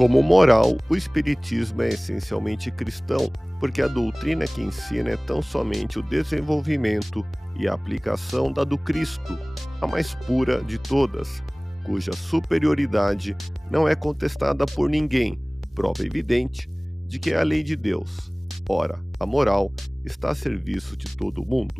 Como moral, o Espiritismo é essencialmente cristão, porque a doutrina que ensina é tão somente o desenvolvimento e a aplicação da do Cristo, a mais pura de todas, cuja superioridade não é contestada por ninguém, prova evidente de que é a lei de Deus. Ora, a moral está a serviço de todo mundo.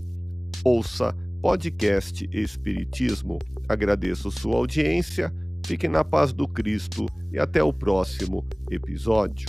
Ouça podcast Espiritismo. Agradeço sua audiência Fique na paz do Cristo e até o próximo episódio.